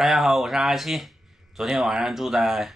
大家好，我是阿七。昨天晚上住在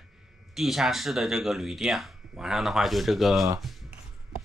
地下室的这个旅店，晚上的话就这个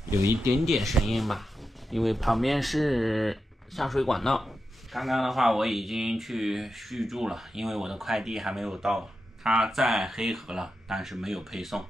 有一点点声音吧，因为旁边是下水管道。刚刚的话我已经去续住了，因为我的快递还没有到，它在黑河了，但是没有配送。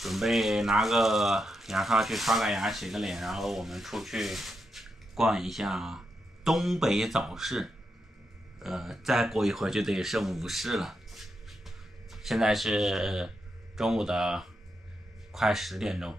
准备拿个牙刷去刷个牙、洗个脸，然后我们出去逛一下东北早市。呃，再过一会儿就得是午市了。现在是中午的快十点钟。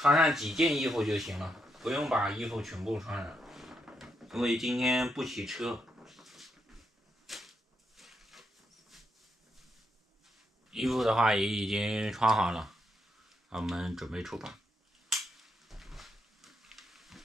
穿上几件衣服就行了，不用把衣服全部穿上，因为今天不骑车。衣服的话也已经穿好了，我们准备出发。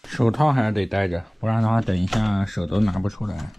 手套还是得戴着，不然的话等一下手都拿不出来。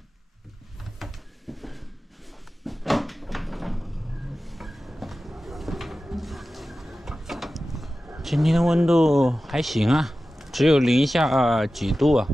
今天温度还行啊，只有零下几度啊，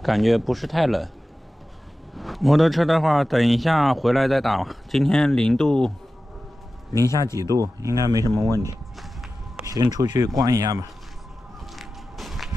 感觉不是太冷。摩托车的话，等一下回来再打吧。今天零度，零下几度，应该没什么问题。先出去逛一下吧。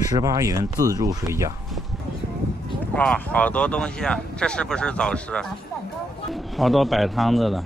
十八元自助水饺。哇，好多东西啊！这是不是早市？好多摆摊子的。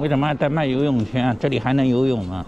为什么还在卖游泳圈啊？这里还能游泳吗？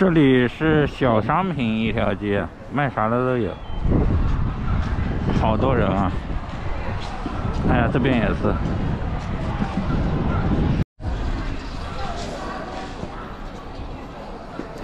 这里是小商品一条街，卖啥的都有，好多人啊！哎呀，这边也是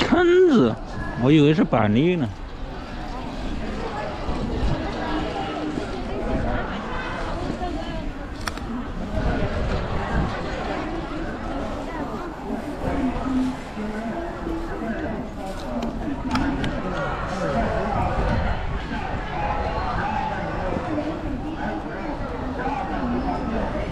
坑子，我以为是板栗呢。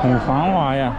很繁华呀。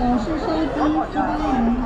老式烧鸡十八元，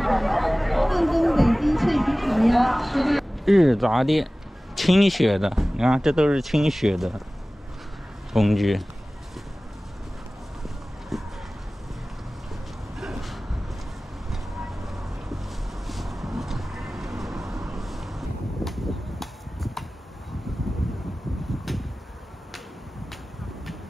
正宗北京脆皮烤鸭十八。日杂店，清雪的，你看这都是清雪的工具。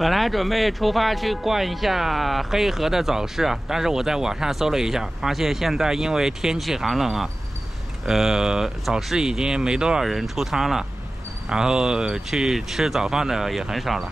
本来准备出发去逛一下黑河的早市啊，但是我在网上搜了一下，发现现在因为天气寒冷啊，呃，早市已经没多少人出摊了，然后去吃早饭的也很少了。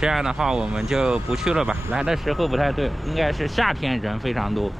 这样的话，我们就不去了吧。来的时候不太对，应该是夏天人非常多。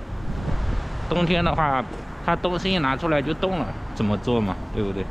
冬天的话，他东西一拿出来就冻了，怎么做嘛，对不对？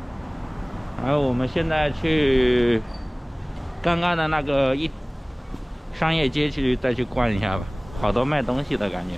然后我们现在去刚刚的那个一。商业街区再去逛一下吧，好多卖东西的感觉。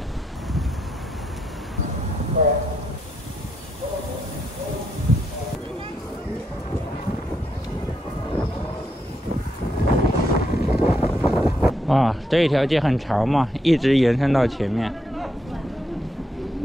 啊，这一条街很长嘛，一直延伸到前面，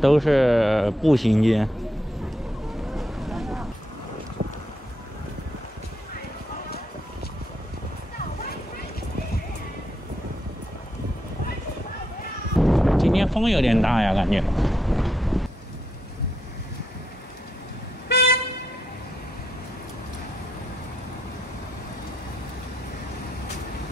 都是步行街。风有点大呀感觉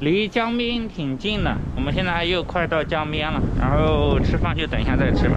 离江边挺近的我们现在又快到江边了然后吃饭就等一下再吃吧。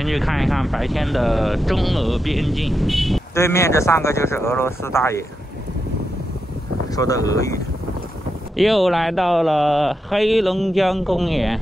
先去看一看白天的中俄边境，对面这三个就是俄罗斯大爷说的俄语。又来到了黑龙江公园，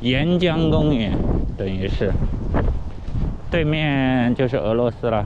沿江公园，等于是对面就是俄罗斯了。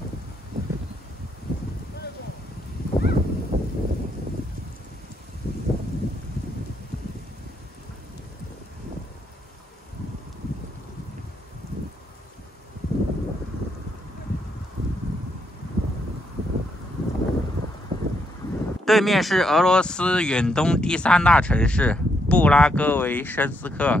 对面是俄罗斯远东第三大城市布拉戈维申斯克，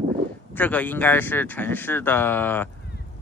这个应该是城市的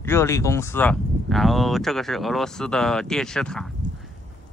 热力公司啊。然后这个是俄罗斯的电视塔，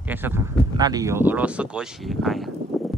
电视塔那里有俄罗斯国旗，看一下，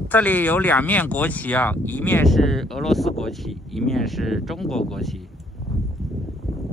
这里有两面国旗啊，一面是俄罗斯国旗，一面是中国国旗，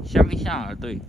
相向而对。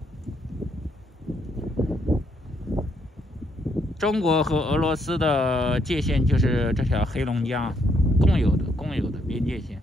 中国和俄罗斯的界限就是这条黑龙江共有的共有的边界线。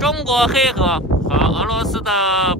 中国黑河和俄罗斯的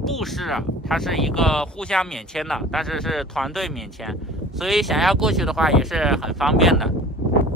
布市，它是一个互相免签的，但是是团队免签，所以想要过去的话也是很方便的。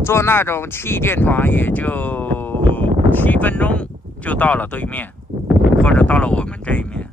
坐那种气垫船也就七分钟就到了对面，或者到了我们这一面。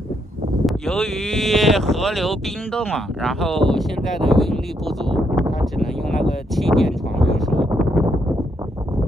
由于河流冰冻啊，然后现在的运力不足。只能用那个气垫船运输，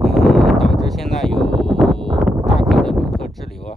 嗯，导致现在有大批的旅客滞留啊，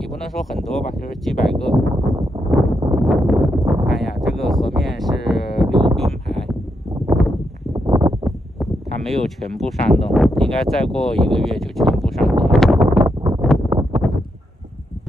也不能说很多吧，就是几百个。看呀，这个河面是溜冰排，它没有全部上冻，应该再过一个月就全部上冻。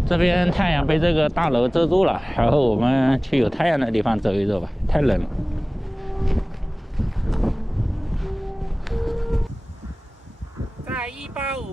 这边太阳被这个大楼遮住了，然后我们去有太阳的地方走一走吧，太冷了。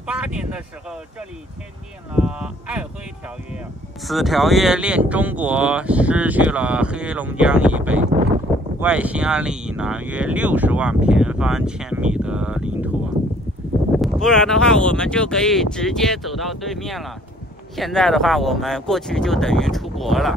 八年的时候，这里签订了《瑷珲条约》。此条约令中国失去了黑龙江以北、外兴安岭以南约六十万平方千米的领土。不然的话，我们就可以直接走到对面了。现在的话，我们过去就等于出国了。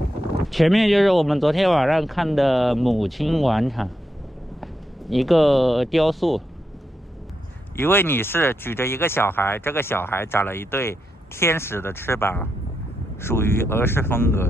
前面就是我们昨天晚上看的母亲广场，一个雕塑。一位女士举着一个小孩，这个小孩长了一对天使的翅膀，属于俄式风格。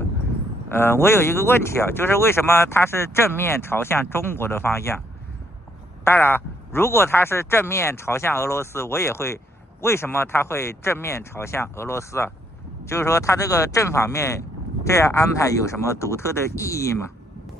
呃，我有一个问题啊，就是为什么它是正面朝向中国的方向？当然，如果它是正面朝向俄罗斯，我也会。为什么它会正面朝向俄罗斯啊？就是说，它这个正反面这样安排有什么独特的意义吗？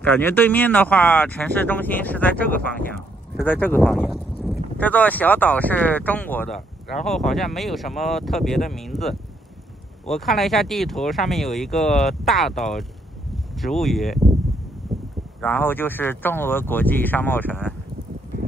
感觉对面的话，城市中心是在这个方向，是在这个方向。这座小岛是中国的，然后好像没有什么特别的名字。我看了一下地图，上面有一个大岛植物园，然后就是中俄国际商贸城。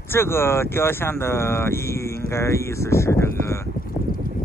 这个雕像的意义应该意思是这个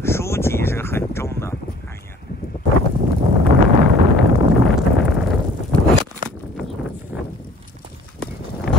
书籍是很重的，看一下。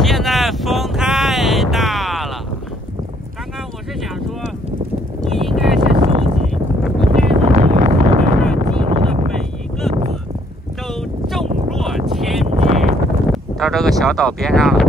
现在风太大。是想说，不应该是书籍，应该是这个书本上记录的每一个字都重若千斤。到这个小岛边上了，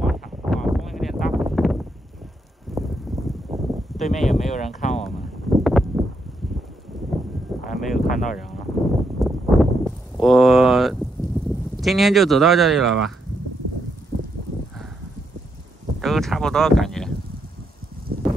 哇，风有点大，对面也没有人看我们，还没有看到人啊。我今天就走到这里了吧。都差不多，感觉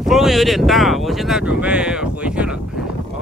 风有点大，我现在准备回去了，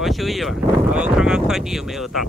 好休息吧，然后看看快递有没有到。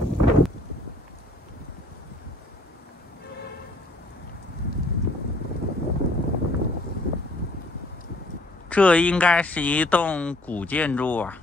这应该是一栋古建筑啊，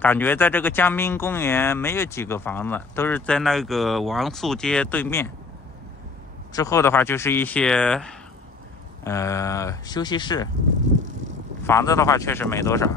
感觉在这个江滨公园没有几个房子，都是在那个王素街对面。之后的话就是一些。呃，休息室，房子的话确实没多少。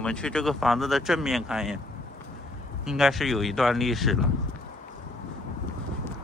我们去这个房子的正面看一眼，应该是有一段历史了。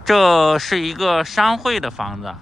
这是一个商会的房子，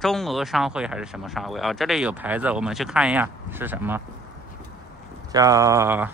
中俄商会还是什么商会啊？这里有牌子，我们去看一下是什么，叫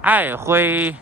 爱辉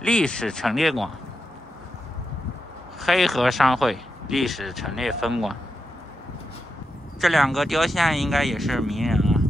历史陈列馆，黑河商会历史陈列分馆。这两个雕像应该也是名人啊，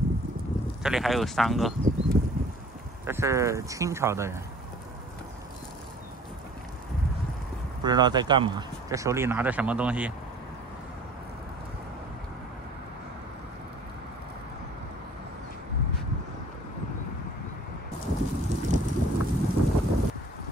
这里还有三个，这是清朝的人。不知道在干嘛，这手里拿着什么东西？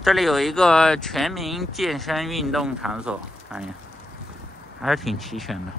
这里有一个全民健身运动场所，哎呀，还是挺齐全的。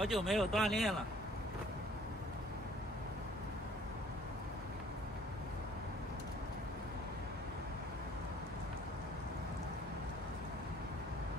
好久没有锻炼了。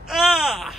啊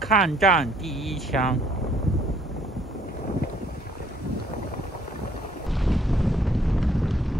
抗战第一枪，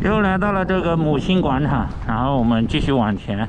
又来到了这个母亲广场，然后我们继续往前，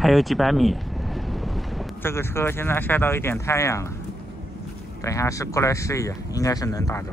还有几百米。这个车现在晒到一点太阳了，等一下试过来试一下，应该是能打着。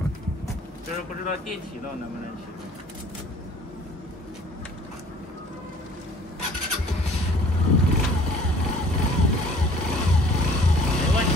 就是不知道电启动能不能启动。没问题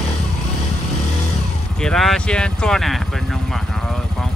给它先转两分钟吧，然后关火。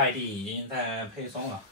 快递已经在配送了，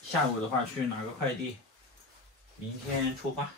下午的话去拿个快递，明天出发。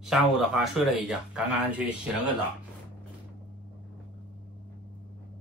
下午的话睡了一觉，刚刚去洗了个澡。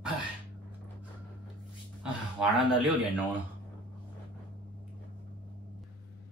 哎，哎，晚上的六点钟了。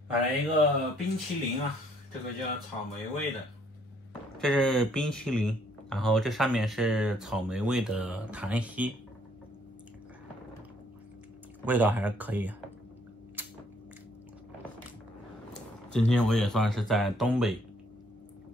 买了一个冰淇淋啊，这个叫草莓味的。这是冰淇淋，然后这上面是草莓味的糖稀，味道还是可以。今天我也算是在东北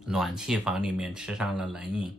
暖气房里面吃上了冷饮，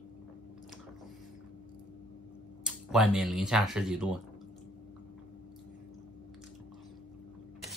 外面零下十几度。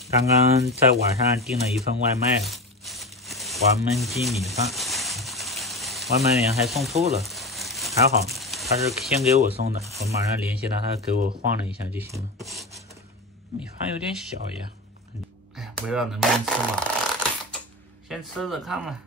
刚刚在网上订了一份外卖，黄焖鸡米饭。外卖员还送错了，还好他是先给我送的，我马上联系他，他给我换了一下就行了。米饭有点小呀，哎，不知道能不能吃嘛，先吃着看嘛。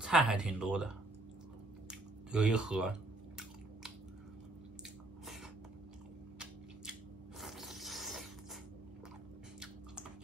菜还挺多的，有一盒。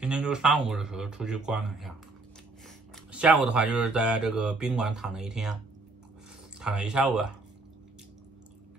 今天就是上午的时候出去逛了一下。下午的话就是在这个宾馆躺了一天，躺了一下午啊。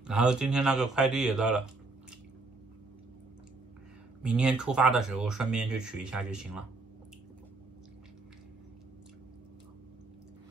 然后今天那个快递也到了，明天出发的时候顺便就取一下就行了。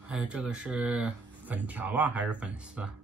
还有这个是粉条啊，还是粉丝啊？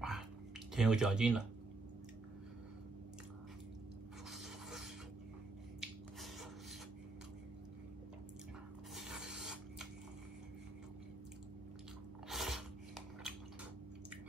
哇，挺有嚼劲的。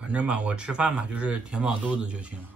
反正嘛，我吃饭嘛，就是填饱肚子就行了，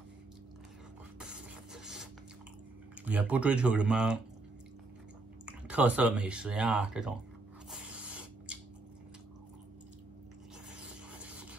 也不追求什么特色美食呀这种。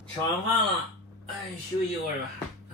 吃完饭了，哎，休息一会儿吧，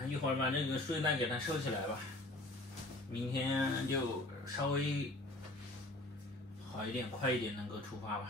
一会儿把那个睡袋给它收起来吧，明天就稍微好一点、快一点能够出发吧，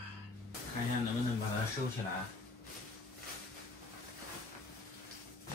看一下能不能把它收起来。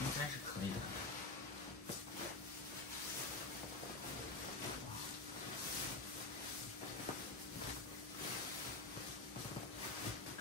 应该是可以的，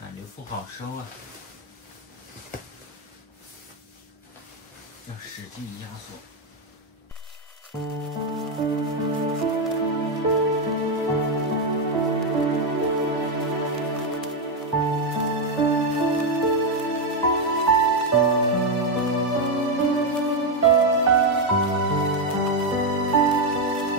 感觉不好收啊，要使劲压缩。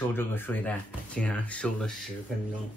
收这个睡袋，竟然收了十分钟。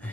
哎，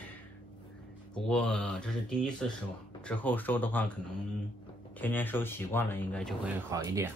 不过这是第一次收，之后收的话，可能天天收习惯了，应该就会好一点。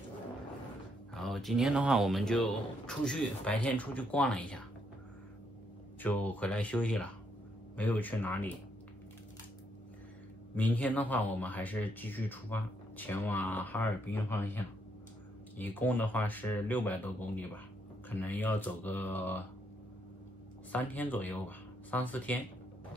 然后今天的话，我们就出去，白天出去逛了一下，就回来休息了，没有去哪里。明天的话，我们还是继续出发，前往哈尔滨方向。一共的话是六百多公里吧，可能要走个三天左右吧，三四天。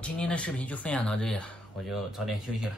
今天的视频就分享到这里了，我就早点休息了，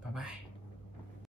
拜拜。